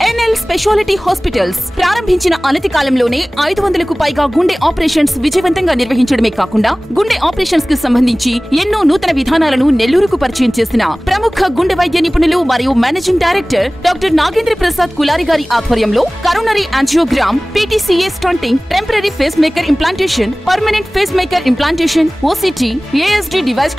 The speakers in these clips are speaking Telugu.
ఎన్ఎల్ స్పెషాలిటీ హాస్పిటల్స్ ప్రారంభించిన అనతి కాలంలోనే ఐదు వందలకు పైగా గుండె ఆపరేషన్స్ విజయవంతంగా నిర్వహించడమే కాకుండా గుండె ఆపరేషన్స్కి సంబంధించి ఎన్నో నూతన విధానాలను నెల్లూరుకు పరిచయం చేసిన ప్రముఖ గుండె వైద్య నిపుణులు మరియు managing director doctor Nagendra Prasad Kulari గారి ఆధ్వర్యంలో coronary angiogram PTCA stenting temporary pacemaker implantation permanent pacemaker implantation OCT ASD device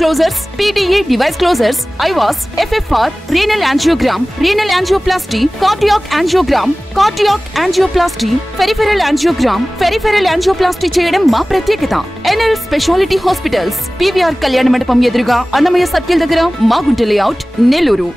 closures PDA device closures IVUS FFR renal angiogram renal angioplasty cardiac angiogram cardiac angioplasty peripheral angiogram peripheral angioplasty చేయడం మా ప్రత్యేకత. ఎన్ఎల్ స్పెషాలిటీ హాస్పిటల్స్ పీవీఆర్ కళ్యాణ మండపం ఎదురుగా అన్నమయ్య సర్కిల్ దగ్గర Magunta layout Nellore.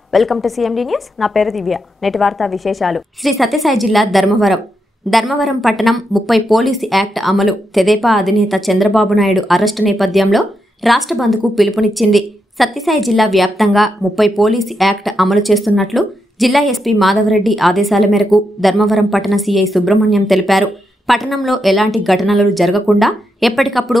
Welcome to CMD news నా పేరు దివ్య. నేటి వార్తా విశేషాలు. శ్రీ సత్యసాయి జిల్లా ధర్మవరం. ధర్మవరం పట్టణం ముప్పై పోలీసు యాక్ట్ అమలు. తెదేపా అధినేత చంద్రబాబు నాయుడు అరెస్టు నేపథ్యంలో రాష్ట్ర బంద్కు పిలుపునిచ్చింది. సత్యసాయి జిల్లా వ్యాప్తంగా ముప్పై పోలీసు యాక్ట్ అమలు చేస్తున్నట్లు జిల్లా ఎస్పీ మాధవరెడ్డి ఆదేశాల మేరకు ధర్మవరం పట్టణ సీఐ సుబ్రహ్మణ్యం తెలిపారు. పట్టణంలో ఎలాంటి ఘటనలు జరగకుండా ఎప్పటికప్పుడు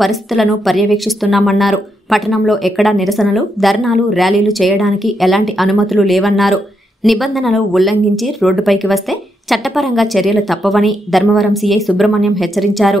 పరిస్థితులను పర్యవేక్షిస్తున్నామన్నారు. పట్టణంలో ఎక్కడా నిరసనలు ధర్నాలు ర్యాలీలు చేయడానికి ఎలాంటి అనుమతులు లేవన్నారు. నిబంధనలు ఉల్లంఘించి రోడ్డుపైకి వస్తే చట్టపరంగా చర్యలు తప్పవని ధర్మవరం సీఐ సుబ్రహ్మణ్యం హెచ్చరించారు.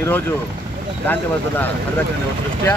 ఈరోజు శాంతి భద్రతల పరిరక్షణ దృష్ట్యా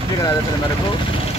స్పీకర్ గారి ఆదేశాల మేరకు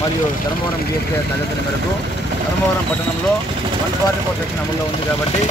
మరియు ధర్మవరం డిఎస్పీ ఆదేశాల మేరకు ధర్మవరం పట్టణంలో వన్ ఫార్టీ ఫోర్ సెక్షన్ అమల్లో ఉంది కాబట్టి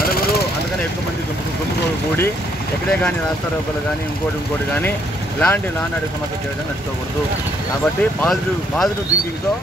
నలుగురు అందుకని ఎక్కువ మంది గుంపు గుంపు కూడి ఎక్కడే కానీ రాస్తారోకలు కానీ ఇంకోటి ఇంకోటి కానీ ఇలాంటి లాంటి సమస్య చేయడం నష్టపోకూడదు. కాబట్టి పాజిటివ్ పాజిటివ్ థింకింగ్తో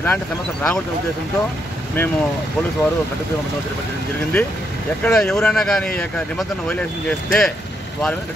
ఇలాంటి సమస్యలు రాకూడదు ఉద్దేశంతో మేము పోలీసు వారు కట్టుకు జరిగింది. ఎక్కడ ఎవరైనా కానీ యొక్క నిబంధనలు వైలేషన్ చేస్తే వారి మీద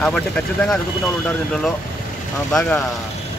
కాబట్టి ఖచ్చితంగా చదువుకున్న వాళ్ళు ఉంటారు దీంట్లో. బాగా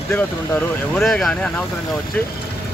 ఉద్యోగస్తులు ఉంటారు. ఎవరే కానీ అనవసరంగా వచ్చి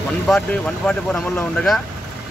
one forty one forty four అమల్లో ఉండగా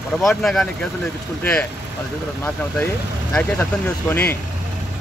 పొరపాటున కానీ కేసులు తెప్పించుకుంటే వాళ్ళ జీవితాలు నాశనం అవుతాయి. దయచేసి అర్థం చేసుకొని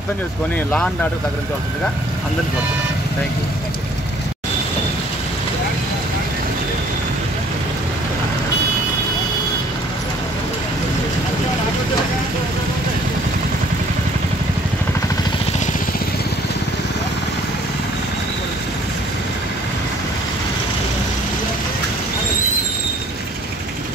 అర్థం చేసుకొని లా అండ్ ఆర్డర్ సహకరించవలసిందిగా అందరినీ కోరుతున్నాను. థ్యాంక్ యూ థ్యాంక్ యూ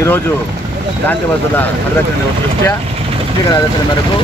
ఈరోజు శాంతి భద్రతల పరిరక్షణ దృష్ట్యా స్పీకర్ గారి ఆదేశాల మేరకు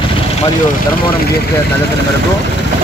మరియు ధర్మవరం డిఎస్పీ ఆదేశాల మేరకు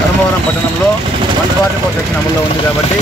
ధర్మవరం పట్టణంలో వన్ ఫార్టీ ఫోర్ సెక్షన్ అమల్లో ఉంది కాబట్టి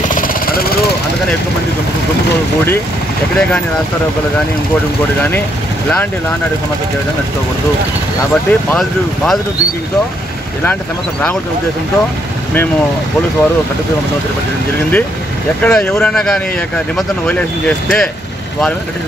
నలుగురు అందుకని ఎక్కువ మంది గుంపు గుంపు కూడి ఎక్కడే కానీ రాస్తారోకలు కానీ ఇంకోటి ఇంకోటి కానీ ఇలాంటి లాంటి సమస్య చేయడం నడుచుకోకూడదు. కాబట్టి పాజిటివ్ పాజిటివ్ థింకింగ్తో ఇలాంటి సమస్యలు రాకూడదు ఉద్దేశంతో మేము పోలీసు వారు కట్టుకున్న జరిగింది. ఎక్కడ ఎవరైనా కానీ యొక్క నిబంధనలు వైలేషన్ చేస్తే వాళ్ళ మీద కఠిన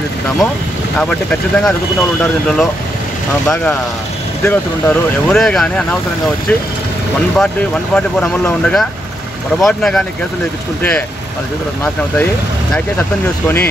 కాబట్టి ఖచ్చితంగా చదువుకున్న వాళ్ళు ఉంటారు దీంట్లో. బాగా ఉద్యోగస్తులు ఉంటారు. ఎవరే కానీ అనవసరంగా వచ్చి one forty one forty four అమల్లో ఉండగా పొరపాటున కానీ కేసులు తెప్పించుకుంటే వాళ్ళ జీవితాలు నాశనం అవుతాయి. దయచేసి అర్థం చేసుకొని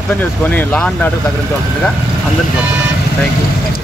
అర్థం చేసుకొని లా అండ్ ఆర్డర్ సహకరించవలసిందిగా అందరినీ కోరుతున్నాను. Thank you thank you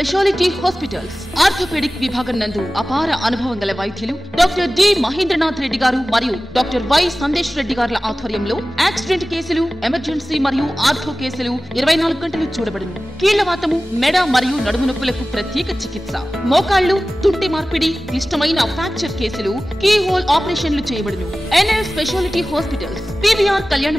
specialty hospitals orthopedic విభాగం నందు అపార అనుభవం గల వైద్యులు డాక్టర్ డి మహేంద్రనాథ్ రెడ్డి గారు మరియు డాక్టర్ వై సందేశ్ రెడ్డి గారుల ఆధ్వర్యంలో యాక్సిడెంట్ కేసులు ఎమర్జెన్సీ మరియు ఆర్థో కేసులు ఇరవై నాలుగు గంటలు చూడబడును. కీళ్ళవాతము మెడ మరియు నడుము నొప్పులకు ప్రత్యేక చికిత్స. మోకాళ్ళు తుంటి మార్పిడి క్లిష్టమైన ఫ్రాక్చర్ కేసులు కీ హోల్ ఆపరేషన్లు చేయబడును. ఎన్ఎల్ స్పెషాలిటీ హాస్పిటల్స్ పీవీఆర్ కళ్యాణ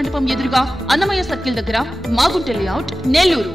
మండపం ఎదురుగా అన్నమయ్య సర్కిల్ దగ్గర మాగుంట లేఅవుట్ నెల్లూరు.